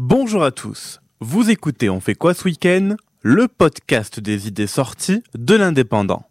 Bonjour à tous. Vous écoutez On fait quoi ce week-end? Le podcast des idées sorties de l'indépendant.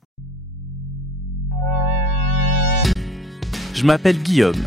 Je m'appelle Guillaume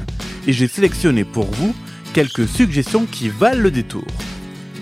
et j'ai sélectionné pour vous quelques suggestions qui valent le détour.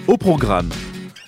Au programme,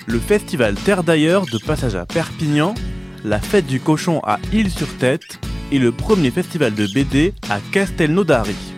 le festival Terre d'ailleurs de passage à Perpignan, la fête du cochon à Île-sur-Tête et le premier festival de BD à Castelnaudary.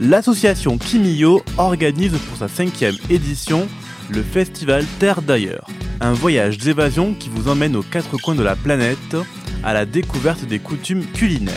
L'association Kimio organise pour sa cinquième édition le festival Terre d'ailleurs, un voyage d'évasion qui vous emmène aux quatre coins de la planète à la découverte des coutumes culinaires.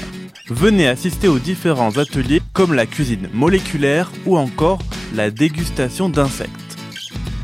Venez assister aux différents ateliers comme la cuisine moléculaire ou encore la dégustation d'insectes.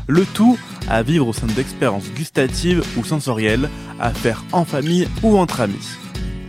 Le tout à vivre au sein d'expériences gustatives ou sensorielles à faire en famille ou entre amis.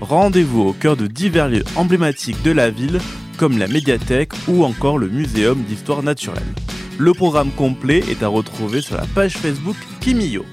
Rendez-vous au cœur de divers lieux emblématiques de la ville comme la médiathèque ou encore le muséum d'histoire naturelle. Le programme complet est à retrouver sur la page Facebook Kimio.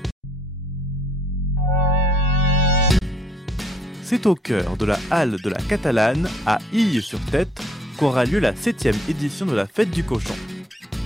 C'est au cœur de la halle de la Catalane, à Ille-sur-Tête, qu'aura lieu la 7 édition de la Fête du Cochon.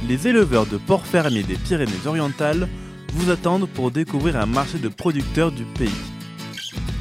Les éleveurs de porcs fermiers des Pyrénées-Orientales vous attendent pour découvrir un marché de producteurs du pays.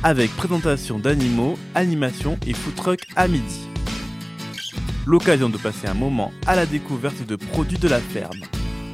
Avec présentation d'animaux, animation et food truck à midi l'occasion de passer un moment à la découverte de produits de la ferme.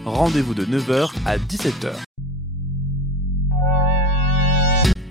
Rendez-vous de 9h à 17h.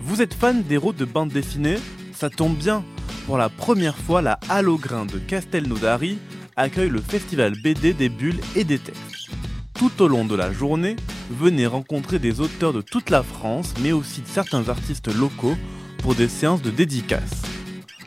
Vous êtes fan d'héros de bande dessinée? Ça tombe bien Pour la première fois, la Halograin de Castelnaudary accueille le festival BD des bulles et des textes. Tout au long de la journée, venez rencontrer des auteurs de toute la France, mais aussi certains artistes locaux pour des séances de dédicaces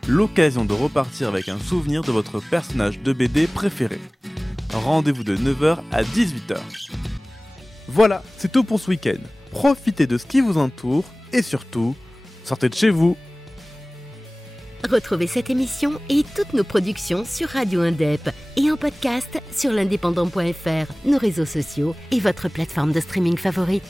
l'occasion de repartir avec un souvenir de votre personnage de BD préféré. Rendez-vous de 9h à 18h. Voilà, c'est tout pour ce week-end. Profitez de ce qui vous entoure et surtout, sortez de chez vous. Retrouvez cette émission et toutes nos productions sur Radio Indep et en podcast sur l'indépendant.fr, nos réseaux sociaux et votre plateforme de streaming favorite.